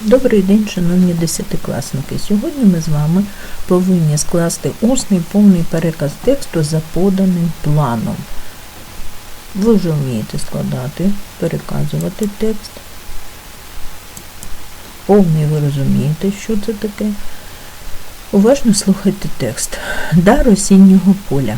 Добрий день, шановні десятикласники. Сьогодні ми з вами повинні скласти усний повний переказ тексту за поданим планом. Ви вже вмієте складати, переказувати текст. Повний ви розумієте, що це таке. Уважно слухайте текст. Дар осіннього поля.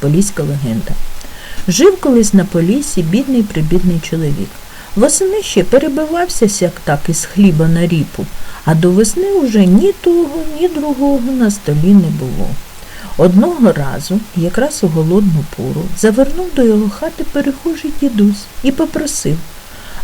Поліська легенда. Жив колись на полісі бідний прибідний чоловік. Восени ще перебивався сяк так із хліба на ріпу, а до весни уже ні того, ні другого на столі не було. Одного разу, якраз у голодну пору, завернув до його хати перехожий дідусь і попросив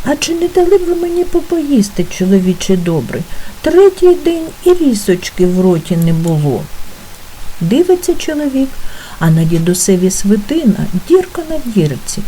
А чи не дали б ви мені попоїсти, чоловіче добрий? Третій день і рісочки в роті не було. Дивиться чоловік, а на дідусеві свитина дірка на дірці.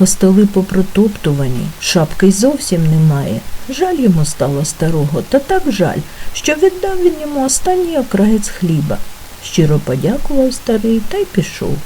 По столи попротоптувані, шапки зовсім немає. Жаль йому стало старого, та так жаль, що віддав він йому останній окраєць хліба. Щиро подякував старий та й пішов.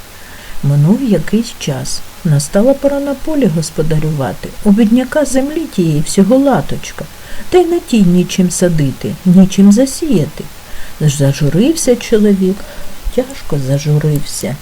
Минув якийсь час. Настала пора на полі господарювати. У бідняка землі тієї всього латочка, та й на тій нічим садити, нічим засіяти. Зажурився чоловік, тяжко зажурився.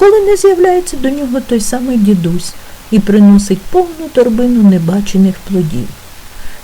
Коли не з'являється до нього той самий дідусь і приносить повну торбину небачених плодів.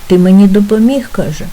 Ти мені допоміг, каже,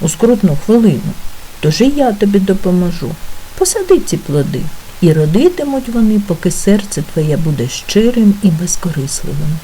у скрутну хвилину, тож і я тобі допоможу. Посади ці плоди, і родитимуть вони, поки серце твоє буде щирим і безкорисливим.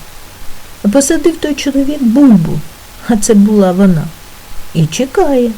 Посадив той чоловік бульбу, а це була вона, і чекає.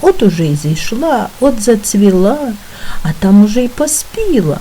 От уже й зійшла, от зацвіла, а там уже й поспіла.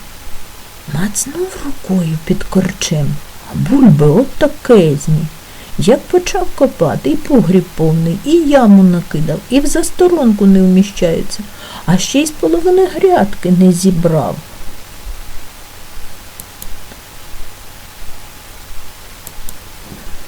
Мацнув рукою під корчем, а бульби от такезні. Як почав копати, і погріб повний, і яму накидав, і в засторонку не вміщаються, а ще й з половини грядки не зібрав.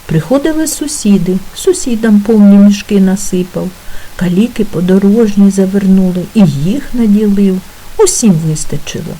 Приходили сусіди, сусідам повні мішки насипав, каліки подорожні завернули, і їх наділив, усім вистачило.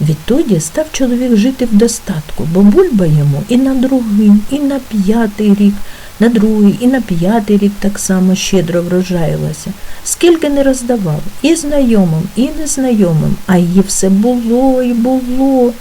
Відтоді став чоловік жити в достатку, бо бульба йому і на другий, і на п'ятий рік, на другий, і на п'ятий рік так само щедро врожаїлася. Скільки не роздавав, і знайомим, і незнайомим, а її все було і було.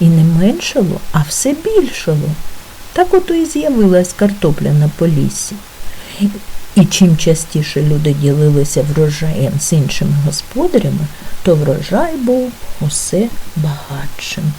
І не меншало, а все більшало. Так ото і з'явилась картопля на поліссі. І чим частіше люди ділилися врожаєм з іншими господарями, то врожай був усе багатшим.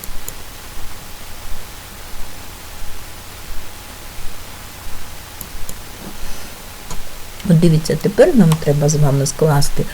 От дивіться, тепер нам треба з вами скласти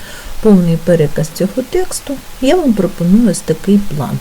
повний переказ цього тексту. Я вам пропоную ось такий план.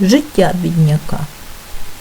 Життя бідняка.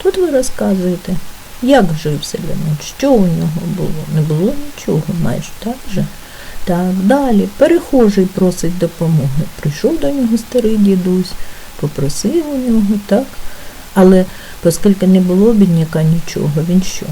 Тут ви розказуєте, як жив селянин, що у нього було? Не було нічого, майже так же. Так, далі. Перехожий просить допомоги. Прийшов до нього старий дідусь, попросив у нього, так. Але оскільки не було бідняка нічого, він що?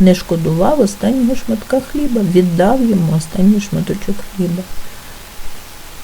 Не шкодував останнього шматка хліба, віддав йому останній шматочок хліба.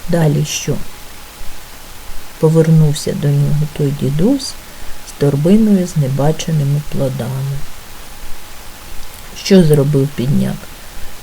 Далі що? Повернувся до нього той дідусь з торбиною з небаченими плодами. Що зробив підняк?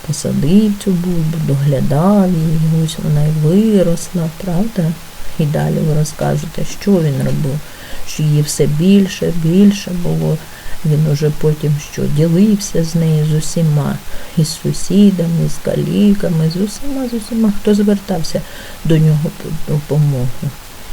Посадив цю бульбу, доглядав її, ось вона й виросла, правда? І далі ви розкажете, що він робив, що її все більше, більше було. Він уже потім що ділився з нею з усіма, із сусідами, з каліками, з усіма, з усіма, хто звертався до нього по допомогу.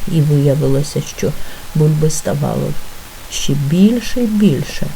І виявилося, що бульби ставало ще більше і більше.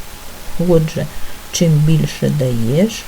Отже, чим більше даєш,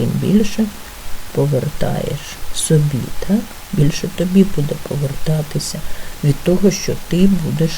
тим більше повертаєш собі, так? Більше тобі буде повертатися від того, що ти будеш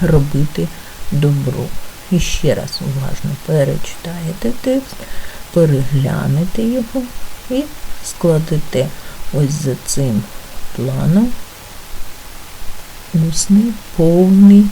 робити добро. І ще раз уважно перечитаєте текст, переглянете його і складете ось за цим планом усний повний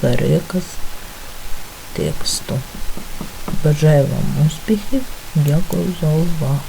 переказ тексту. Бажаю вам успіхів. Дякую за увагу.